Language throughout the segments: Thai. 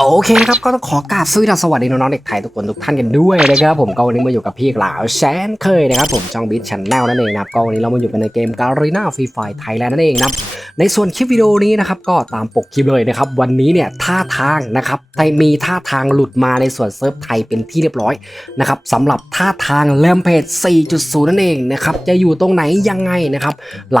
โอเคนะครับก็ต้องขอกราบสวัสดีน้องๆเด็กไทยทุกคนทุกท่านกันด้วยนะครับผมก็วันนี้มาอยู่กับพี่หลาวแชนเคยนะครับผมช่องบิทชันแนลนั่นเองนะครับก็วันนี้เรามาอยู่กันในเกมการีนาฟรีไฟไทยแลนด์นั่นเองนะครับในส่วนคลิปวิดีโอนี้นะครับก็ตามปกคลิปเลยนะครับวันนี้เนี่ยท่าทางนะครับไทยมีท่าทางหลุดมาในส่วนเซิร์ฟไทยเป็นที่เรียบร้อยนะครับสำหรับท่าทางแลมเพจ4.0 นั่นเองนะครับจะอยู่ตรงไหนยังไงนะครับห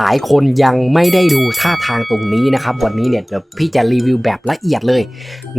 ลายคนยังไม่ได้ดูท่าทางตรงนี้นะครับวันนี้เนี่ยเดี๋ยวพี่จะรีวิวแบบละเอียดเลย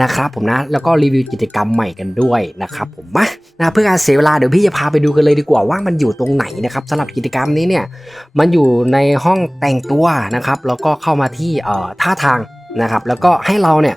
นะครับผมนะแล้วก็รีวิวกิจกรรมใหม่กันด้วยนะครับผมมานะเพื่อการเสียเวลาเดี๋ยวพี่จะพาไปดูกันเลยดีกว่าว่ามันอยู่ตรงไหนนะครับสำหรับกิจกรรมนี้เนี่ยมันอยู่ในห้องแต่งตัวนะครับแล้วก็เข้ามาที่เอ่อท่าทางนะครับแล้วก็ให้เราเนี่ย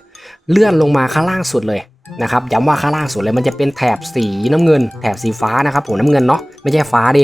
เลื่อนลงมาข้างล่างสุดเลยนะครับย้ำว่าข้างล่างสุดเลยมันจะเป็นแถบสีน้ำเงิน แถบสีฟ้านะครับผมน้ำเงินเนาะไม่ใช่ฟ้าดิ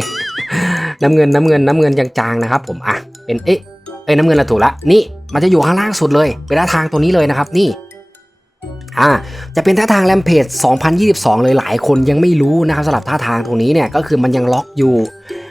น้ำเงินน้ำเงินน้ำเงินจางๆนะครับ ผมอะเป็นเอ๊ะเอ้ยน้ำเงินละถูกละนี่มันจะอยู่ข้างล่างสุดเลยเป็นท่าทางตัวนี้เลยนะครับนี่ อ่าจะเป็นท่าทางแรมเพจ2022 เลยหลายคนยังไม่รู้นะครับสำหรับท่าทางตรงนี้เนี่ยก็คือมันยังล็อกอยู่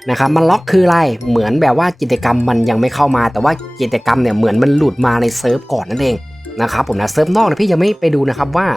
นะครับมันล็อกคืออะไรเหมือนแบบว่ากิจกรรมมันยังไม่เข้ามา แต่ว่ากิจกรรมเนี่ยเหมือนมันหลุดมาในเซิร์ฟก่อนนั่นเองนะครับผมนะเซิร์ฟนอกนี่ยพี่ยังไม่ไปดูนะครับว่า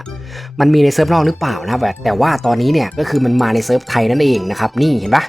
มันมีในเซิร์ฟนอกหรือเปล่านะครับแต่ว่าตอนนี้เนี่ยก็คือมันมาในเซิร์ฟไทยนั่นเองนะครับนี่เห็นปะ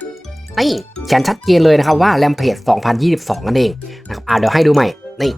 นี่เขียนชัดเจนเลยนะครับว่าแรมเพจ2022 นั่นเองนะครับอ่าเดี๋ยวให้ดูใหม่นี่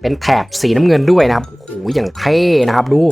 เป็นแถบสีน้ำเงินด้วยนะครับโอ้โหอย่างเท่นะครับดู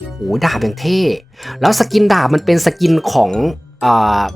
โอ้โหดาบอย่างเท่ แล้วสกินดาบมันเป็นสกินของอ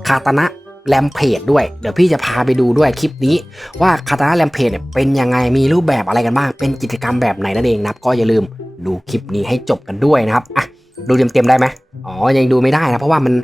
คาตานะแรมเพจด้วย เดี๋ยวพี่จะพาไปดูด้วยคลิปนี้ ว่าคาตานะแรมเพจเนี่ยเป็นยังไง มีรูปแบบอะไรกันบ้าง เป็นกิจกรรมแบบไหนนั่นเองนะครับ ก็อย่าลืมดูคลิปนี้ให้จบกันด้วยนะครับ อะ ดูเต็มๆได้ไหมอ๋อ ยังดูไม่ได้นะ เพราะว่ามัน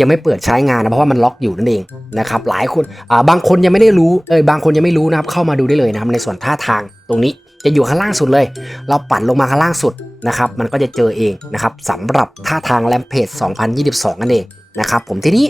ยังไม่เปิดใช้งานนะ เพราะว่ามันล็อกอยู่นั่นเองนะครับ หลายคน อ่า บางคนยังไม่ได้รู้ เออบางคนยังไม่รู้นะครับ เข้ามาดูได้เลยนะครับ ในส่วนท่าทางตรงนี้ จะอยู่ข้างล่างสุดเลย เราปัดลงมาข้างล่างสุดนะครับมันก็จะเจอเองนะครับสำหรับท่าทางแรมเพจ2022นั่นเองนะครับผมทีนี้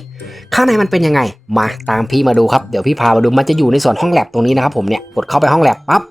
ข้างในมันเป็นยังไง มาตามพี่มาดูครับเดี๋ยวพี่พามาดูมันจะอยู่ในส่วนห้องแลบตรงนี้นะครับผมเนี่ยกดเข้าไปห้องแลบปั๊บ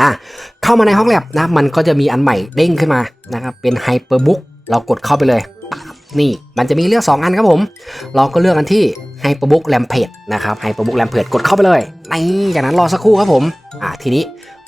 อะเข้ามาในห้องแลบนะมันก็จะมีอันใหม่เด้งขึ้นมานะครับเป็นไฮเปอร์บุ๊กเรากดเข้าไปเลย นี่มันจะมีเลือก 2 อันครับผม เราก็เลือกอันที่ไฮเปอร์บุ๊กแรมเพจนะครับไฮเปอร์บุ๊กแรมเพจกดเข้าไปเลยนี่จากนั้นรอสักครู่ครับผมอะทีนี้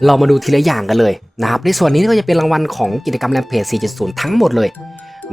เรามาดูทีละอย่างกันเลยนะครับในส่วนนี้ก็จะเป็นรางวัลของกิจกรรมแรมเพจ4.0 ทั้งหมดเลย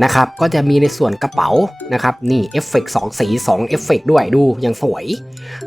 นะครับก็จะมีในส่วนกระเป๋านะครับนี่เอฟเฟกต์2สี2เอฟเฟกต์ด้วยดูย่างสวย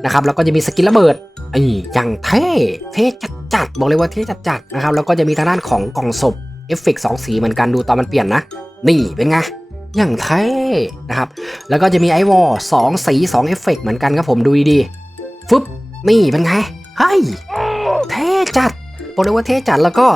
นะครับแล้วก็จะมีสกินระเบิดไอ้อย่างเท่เท่จัดๆบอกเลยว่าเท่จัดๆนะครับแล้วก็จะมีทางด้านของกล่องศพเอฟเฟกต์2สีเหมือนกันดูตอนมันเปลี่ยนนะ นี่เป็นไง อย่างเท่นะครับ แล้วก็จะมีไอวอลสองสีสองเอฟเฟกต์เหมือนกันครับผมดูดีๆฟึบนี่เป็นไงเฮ้ยเท่จัดบอกเลยว่าเท่จัดแล้วก็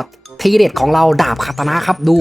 ทีเด็ดของเราดาบคาตานะครับดู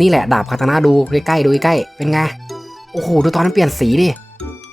นี่แหละดาบคาตานะดูใกล้ๆดูใกล้ๆเป็นไงโอ้โหดูตอนนั้นเปลี่ยนสีดิ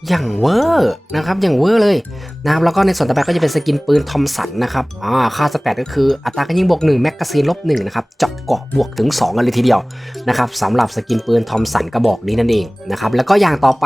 อย่างเวอร์นะครับอย่างเวอร์เลยนะครับแล้วก็ในส่วนต่อไปก็จะเป็นสกินปืนทอมสันนะครับอ่าค่าสแตทก็คืออัตราการยิงบวก1แมกกาซีนลบ1นะครับเจาะเกาะบวกถึง 2 กันเลยทีเดียวนะครับสำหรับสกินปืนทอมสันกระบอกนี้นั่นเองนะครับแล้วก็อย่างต่อไป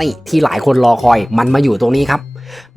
นี่ที่หลายคนรอคอย มันมาอยู่ตรงนี้ครับ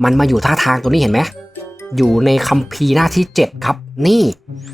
มันมาอยู่ท่าทางตัวนี้เห็นไหมอยู่ในคัมภีร์หน้าที่ 7 ครับ นี่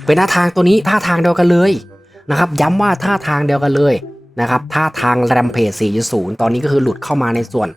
เป็นท่าทางตัวนี้ท่าทางเดียวกันเลยนะครับย้ำว่าท่าทางเดียวกันเลย นะครับท่าทางแรมเพจ4.0 ตอนนี้ก็คือหลุดเข้ามาในส่วน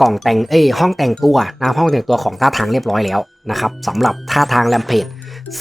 กล่องแต่งเอ้ห้องแต่งตัวนะห้องแต่งตัวของท่าทางเรียบร้อยแล้วนะครับสำหรับท่าทางแรมเพจ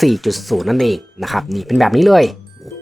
4.0 นั่นเองนะครับนี่เป็นแบบนี้เลย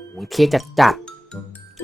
โอ้เทจัดจัด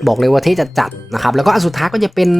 บอกเลยว่าเทจัดจัดนะครับแล้วก็อันสุดท้ายก็จะเป็น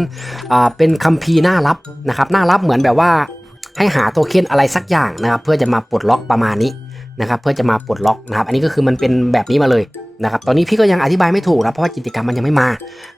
อ่าเป็นคัมภีร์หน้ารับนะครับหน้ารับเหมือนแบบว่าให้หาโทเค็นอะไรสักอย่างนะครับเพื่อจะมาปลดล็อกประมาณนี้ นะครับเพื่อจะมาปลดล็อกนะครับอันนี้ก็คือมันเป็นแบบนี้มาเลยนะครับตอนนี้พี่ก็ยังอธิบายไม่ถูกนะเพราะว่ากิจกรรมมันยังไม่มา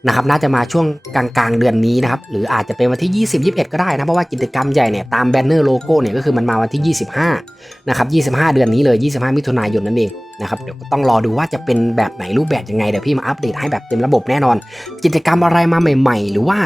นะครับน่าจะมาช่วงกลางๆเดือนนี้นะครับหรืออาจจะเป็นวันที่ 20 21 ก็ได้นะเพราะว่ากิจกรรมใหญ่เนี่ยตามแบนเนอร์โลโก้เนี่ยก็คือมันมาวันที่ 25นะครับ25 เดือนนี้เลย 25 มิถุนายนนั่นเองนะครับเดี๋ยวก็ต้องรอดูว่าจะเป็นแบบไหนรูปแบบยังไงเดี๋ยวพี่มาอัปเดตให้แบบเต็มระบบแน่นอน กิจกรรมอะไรมาใหม่ ๆ หรือว่า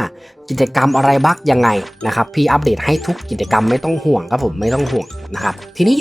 กิจกรรมอะไรบักยังไงนะครับพี่อัปเดตให้ทุกกิจกรรมไม่ต้องห่วงครับผมไม่ต้องห่วงนะครับทีนี้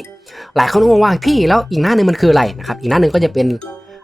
หลายคนงงว่าพี่แล้วอีกหน้าหนึ่งมันคืออะไรนะครับอีกหน้าหนึ่งก็จะเป็น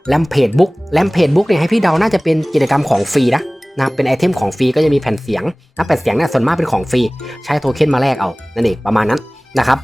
แรมเพจบุ๊กแรมเพจบุ๊กเนี่ยให้พี่เดาน่าจะเป็นกิจกรรมของฟรีนะนะครับเป็นไอเทมของฟรีก็จะมีแผ่นเสียงนะแผ่นเสียงเนี่ยส่วนมากเป็นของฟรีใช้โทเค็นมาแลกเอานั่นเองประมาณนั้นนะครับ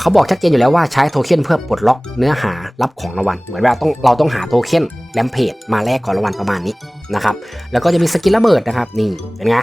เขาบอกชัดเจนอยู่แล้วว่าใช้โทเค็นเพื่อปลดล็อกเนื้อหารับของรางวัลเหมือนว่าต้องเราต้องหาโทเค็นแรมเพจมาแลกของรางวัลประมาณนี้นะครับแล้วก็จะมีสกินระเบิดนะครับนี่เป็นไง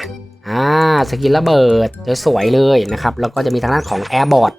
อ่าสกินระเบิดสวยๆเลยนะครับแล้วก็จะมีทางด้านของแอร์บอร์ด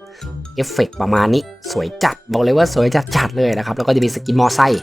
เอฟเฟกประมาณนี้สวยจัดบอกเลยว่าสวยจัดๆเลยนะครับ แล้วก็จะมีสกินมอไซค์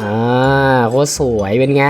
อ่าโคตรสวยเป็นไง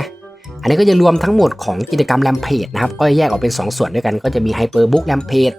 อันนี้ก็จะรวมทั้งหมดของกิจกรรมแรมเพจนะครับ ก็แยกออกเป็น 2 ส่วนด้วยกัน ก็จะมีไฮเปอร์บุ๊กแรมเพจ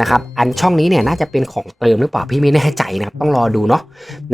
นะครับ อันช่องนี้เนี่ยน่าจะเป็นของเติมหรือเปล่าพี่ไม่แน่ใจนะครับ ต้องรอดูเนาะ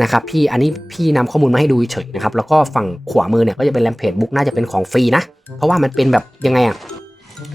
นะครับพี่อันนี้พี่นำข้อมูลมาให้ดูเฉยนะครับ แล้วก็ฝั่งขวามือเนี่ยก็จะเป็นแรมเพจบุ๊กน่าจะเป็นของฟรีนะ เพราะว่ามันเป็นแบบยังไงอะ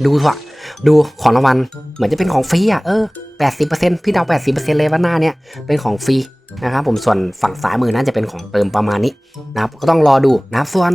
ดูเถอะ ดูของรางวัลเหมือนจะเป็นของฟรีอะเออ80%พี่เดา80%เปเลยว่าหน้าเนี่ยเป็นของฟรีนะครับผมส่วนฝั่งซ้ายมือน่าจะเป็นของเติมประมาณนี้นะครับก็ต้องรอดูนะครับส่วน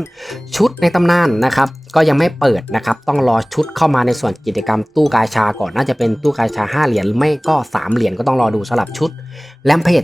ชุดในตำนานนะครับ ก็ยังไม่เปิดนะครับต้องรอชุดเข้ามาในส่วนกิจกรรมตู้กาชาก่อนน่าจะเป็นตู้กาชา 5 เหรียญไม่ก็ 3 เหรียญก็ต้องรอดูสลับชุดแลมเพจ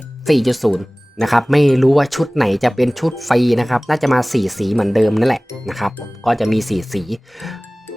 4.0นะครับไม่รู้ว่าชุดไหนจะเป็นชุดฟรีนะครับ น่าจะมา 4 สีเหมือนเดิมนั่นแหละนะครับ ก็จะมี 4 สี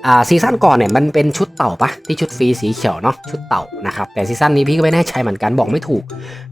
อ่าซีซั่นก่อนเนี่ยมันเป็นชุดเต่าปะที่ชุดฟรีสีเขียวเนาะชุดเต่านะครับแต่ซีซั่นนี้พี่ก็ไม่แน่ใจเหมือนกันบอกไม่ถูก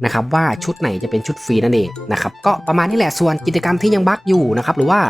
นะครับว่าชุดไหนจะเป็นชุดฟรีนั่นเองนะครับก็ประมาณนี้แหละส่วนกิจกรรมที่ยังบั๊กอยู่นะครับหรือว่า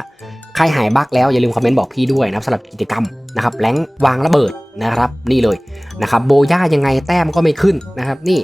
ใครหายบั๊กแล้วอย่าลืมคอมเมนต์บอกพี่ด้วยนะครับสำหรับกิจกรรมนะครับแรงวางระเบิดนะครับนี่เลยนะครับโบย่ายังไงแต้มก็ไม่ขึ้นนะครับนี่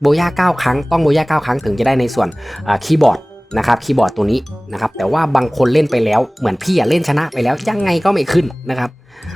โบย่า9ครั้งต้องโบย่า9ครั้งถึงจะได้ในส่วนอ่าคีย์บอร์ด นะครับคีย์บอร์ดตัวนี้นะครับแต่ว่าบางคนเล่นไปแล้วเหมือนพี่อะเล่นชนะไปแล้วยังไงก็ไม่ขึ้นนะครับ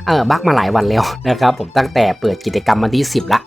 เออบักมาหลายวันแล้วนะครับผมตั้งแต่เปิดกิจกรรมวันที่ 10 ละ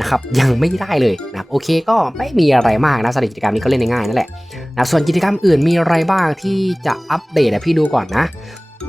นะครับยังไม่ได้เลยนะครับโอเคก็ไม่มีอะไรมากนะสำหรับกิจกรรมนี้ก็เล่นง่ายนั่นแหละนะส่วนกิจกรรมอื่นมีอะไรบ้างที่จะอัปเดตพี่ดูก่อนนะ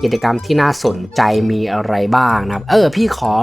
กิจกรรมที่น่าสนใจมีอะไรบ้างนะเออพี่ขอ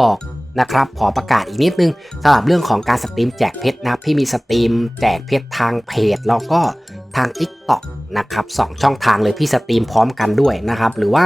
บอกนะครับขอประกาศอีกนิดนึงสำหรับเรื่องของการสตรีมแจกเพชรนะครับพี่มีสตรีมแจกเพชรทางเพจแล้วก็ ทาง TikTok นะครับสองช่องทางเลยพี่สตรีมพร้อมกันด้วยนะครับหรือว่า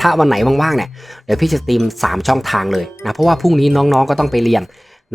ถ้าวันไหนว่างๆเนี่ยเดี๋ยวพี่จะสตรีม 3 ช่องทางเลยนะเพราะว่าพรุ่งนี้น้องๆก็ต้องไปเรียน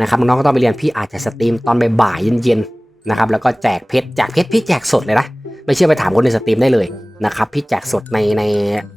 นะครับน้องๆก็ต้องไปเรียนพี่อาจจะสตรีมตอนบ่ายเย็นๆนะครับแล้วก็แจกเพชรแจกเพชรพี่แจกสดเลยนะไม่เชื่อไปถามคนในสตรีมได้เลยนะครับพี่แจกสดในใน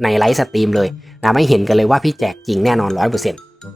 ในไลฟ์สตรีมเลยนะไม่เห็นกันเลยว่าพี่แจกจริงแน่นอน100%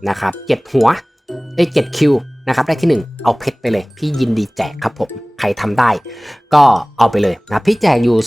นะครับเจ็ดหัวไอ้เจ็ดคิว นะครับได้ที่ 1 เอาเพชรไปเลย พี่ยินดีแจกครับผม ใครทำได้ ก็เอาไปเลยนะพี่แจกอยู่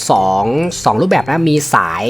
2 2 รูปแบบนะมีสาย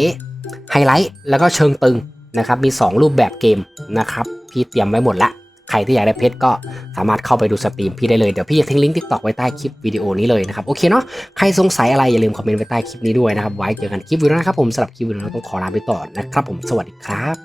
ไฮไลท์แล้วก็เชิงตึงนะครับมี 2 รูปแบบเกมนะครับพี่เตรียมไว้หมดละใครที่อยากได้เพชรก็สามารถเข้าไปดูสตรีมพี่ได้เลย เดี๋ยวพี่จะทิ้งลิงก์ทิกตอกไว้ใต้คลิปวิดีโอนี้เลยนะครับ โอเคเนาะใครสงสัยอะไรอย่าลืมคอมเมนต์ไว้ใต้คลิปนี้ด้วยนะครับ ไว้เจอกันคลิปวิดีโอนะครับผมสำหรับคลิปวิดีโองต้องขอลาไปต่อนนะครับผมสวัสดีครับ